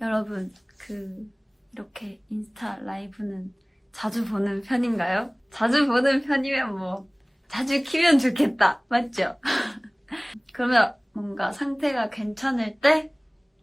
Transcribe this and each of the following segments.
여러분, 그, 이렇게 인스타 라이브는 자주 보는 편인가요? 자주 보는 편이면 뭐, 자주 키면 좋겠다. 맞죠? 그러면 뭔가 상태가 괜찮을 때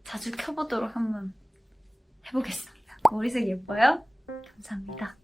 자주 켜보도록 한번 해보겠습니다. 머리색 예뻐요? 감사합니다.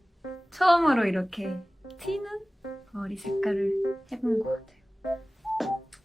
처음으로 이렇게 튀는 머리 색깔을 해본 것 같아요.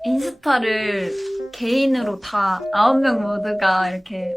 인스타를 개인으로 다 9명 모두가 이렇게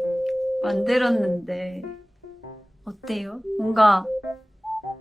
만들었는데 어때요? 뭔가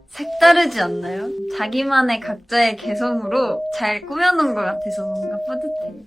색다르지 않나요? 자기만의 각자의 개성으로 잘 꾸며놓은 것 같아서 뭔가 뿌듯해요.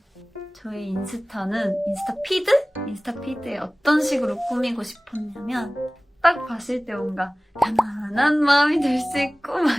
저의 인스타는 인스타 피드? 인스타 피드에 어떤 식으로 꾸미고 싶었냐면 딱 봤을 때 뭔가 편안한 마음이 들 수 있고 막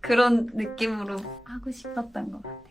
그런 느낌으로 하고 싶었던 것 같아요.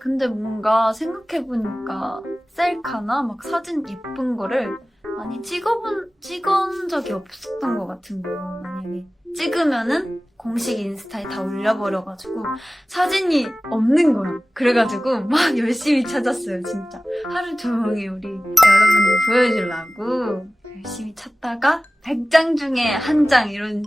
근데 뭔가 생각해보니까 셀카나 막 사진 예쁜 거를 많이 찍어본, 찍은 적이 없었던 것 같은 거예요. 만약에 찍으면은 공식 인스타에 다 올려버려가지고 사진이 없는 거야. 그래가지고 막 열심히 찾았어요, 진짜. 하루 종일 우리 여러분들 보여주려고 열심히 찾다가 100장 중에 한 장 이런,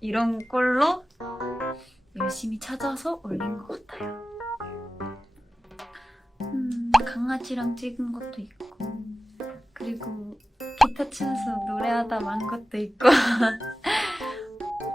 이런 꼴로 열심히 찾아서 올린 것 같아요. 음, 강아지랑 찍은 것도 있고, 그리고 기타 치면서 노래하다 만 것도 있고,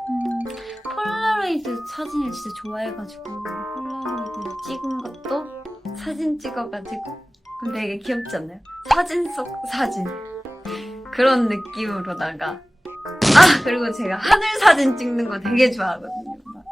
음, 폴라로이드 사진을 진짜 좋아해가지고, 폴라로이드 찍은 것도 사진 찍어가지고, 그럼 되게 귀엽지 않나요? 사진 속 사진. 그런 느낌으로다가. 아! 그리고 제가 하늘 사진 찍는 거 되게 좋아하거든요. 막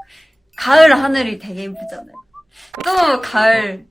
가을 하늘이 되게 예쁘잖아요. 또 가을,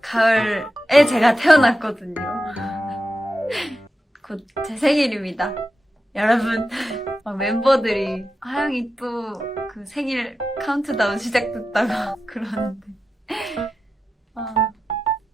가을에 제가 태어났거든요. 곧 제 생일입니다. 여러분, 막 멤버들이 하영이 또 그 생일 카운트다운 시작됐다고 그러는데. 아,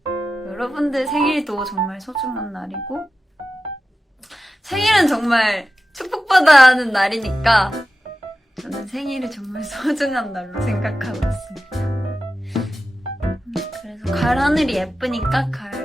여러분들 생일도 정말 소중한 날이고, 생일은 정말 축복받아야 하는 날이니까, 저는 생일을 정말 소중한 날로 생각하고 있습니다. 음, 그래서 가을 하늘이 예쁘니까 가을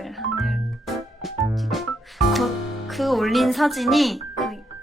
그, 그 올린 사진이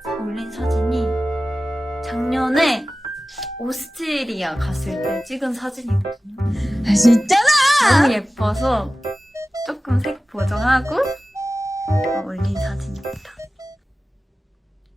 그 올린 사진이 작년에 오스트리아 갔을 때 찍은 사진이거든요. 아, 진짜? 너무 예뻐서 조금 색 보정하고 어, 올린 사진입니다.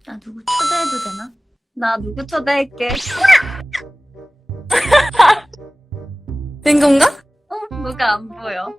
나 누구 초대해도 되나? 나 누구 초대할게. 된 건가? 어? 누가 안 보여?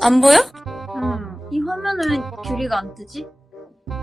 안 보여? 음, 이 화면을 왜 귤이가 안 뜨지?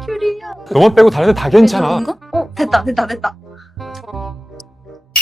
귤이야. 너만 빼고 다른 애다 괜찮아. 어, 됐다, 됐다, 됐다.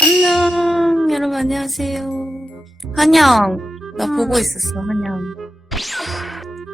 안녕, 여러분 안녕하세요. 한영, 나 음. 보고 있었어, 한영.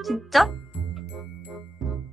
진짜?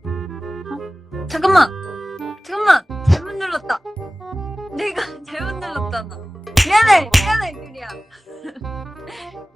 어? 잠깐만! 잠깐만! 잘못 눌렀다! 내가 잘못 눌렀잖아. 미안해! 미안해, 귤이야.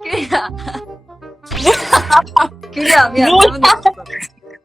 귤이야. 귤이야, 미안. 잘못 눌렀어.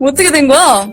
어떻게 된 거야?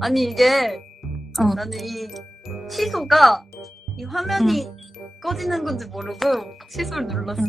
아니, 이게, 어. 나는 이 취소가, 이 화면이 꺼지는 건지 모르고 취소를 눌렀어.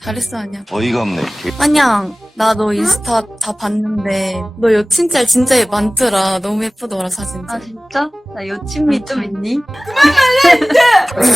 잘했어, 한영. 어이가 없네. 한영, 나너 인스타 다 봤는데, 너 여친짤 진짜 많더라. 너무 예쁘더라, 사진. 아, 진짜? 나 여친미 좀 있니?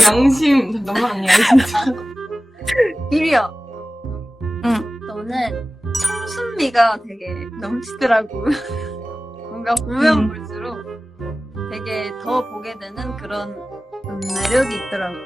양심 너무 아니야 진짜. 귤이야. 응. 너는 청순미가 되게 넘치더라고. 뭔가 보면 음. 볼수록 되게 더 보게 되는 그런 음, 매력이 있더라고.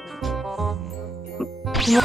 응?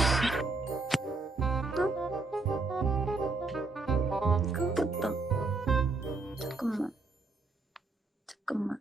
깜빡다. 잠깐만. 잠깐만.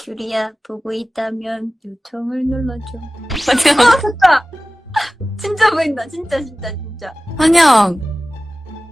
귤이야, 보고 있다면 요청을 눌러줘. 아, 됐다! 진짜 보인다, 진짜, 진짜, 진짜. 한영.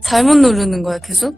잘못 누르는 거야, 계속?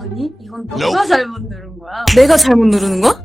아니, 이건 너가 잘못 누른 거야. 내가 잘못 누르는 거야?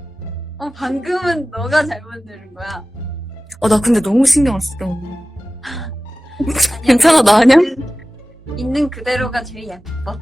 어, 방금은 너가 잘못 누른 거야. 어, 나 근데 너무 신경 안. 아니야, 괜찮아, 나 아니야? 있는, 있는 그대로가 제일 예뻐.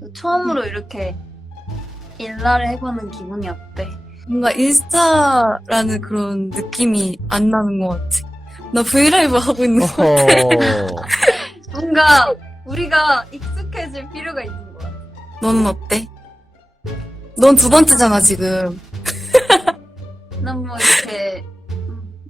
너 처음으로 이렇게 일라를 해보는 기분이 어때? 뭔가 인스타라는 그런 느낌이 안 나는 것 같아. 나 브이라이브 하고 있는 거. 어허. 뭔가 우리가 익숙해질 필요가 있는 거야. 너는 어때? 넌 두 번째잖아, 지금. 난 뭐 이렇게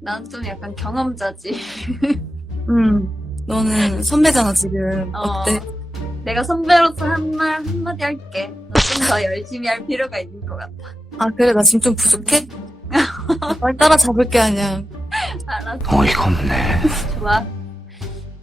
난 좀 약간 경험자지. 응. 너는 선배잖아, 지금. 어. 어 때? 내가 선배로서 한 말 한마디 할게. 너 좀 더 열심히 할 필요가 있는 것 같아. 아, 그래, 나 지금 좀 부족해? 빨리 따라 잡을게, 한양. 알았어. 어이가 없네. 좋아.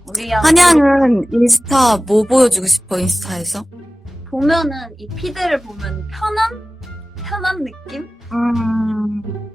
우리야. 한양은 인스타 뭐 보여주고 싶어, 인스타에서? 보면은 이 피드를 보면 편한 편한 느낌? 음.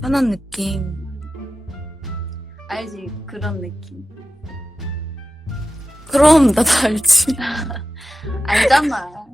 편한 느낌. 알지 그런 느낌. 그럼, 나도 알지. 알잖아.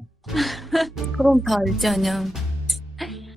그럼 다 알지, 한양.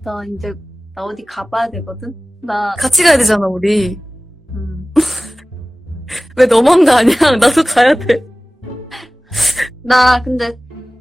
나 이제 나 어디 가봐야 되거든. 나 같이 가야 되잖아, 우리. 음. 왜 너만 가, 한양? 나도 가야 돼. 나 근데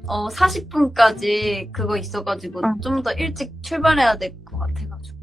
어 40분까지 그거 있어가지고 어. 좀 더 일찍 출발해야 될 것 같아가지고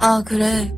아, 그래.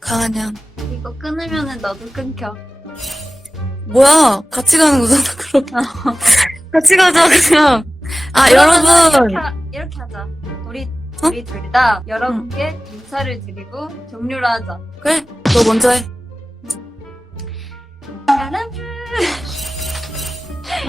가, 한양. 이거 끊으면은 너도 끊겨. 뭐야? 같이 가는 거잖아, 그럼. 같이 가자, 그냥. 아, 그러면은 여러분. 이렇게, 하- 이렇게 하자. 우리 어? 우리 둘 다 여러분께 인사를 드리고 종료를 하자. 그래, 너 먼저 해.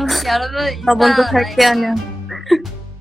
여러분 나 먼저 갈게, 라이브.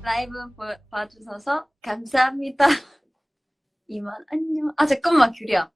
라이브 보- 봐주셔서 감사합니다. 이만 안녕. 아 잠깐만 규리야.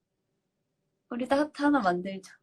우리 다 하트 하나 만들자.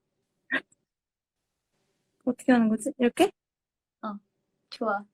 어떻게 하는 거지? 이렇게? 좋아.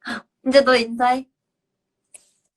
이제 너 인사해.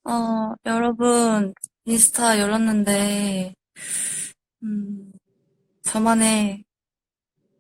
어, 여러분, 인스타 열었는데, 음, 저만의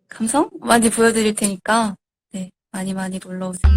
감성? 많이 보여드릴 테니까, 네, 많이 많이 놀러오세요.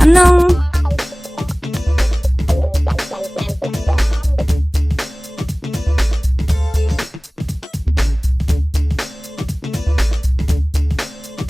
안녕!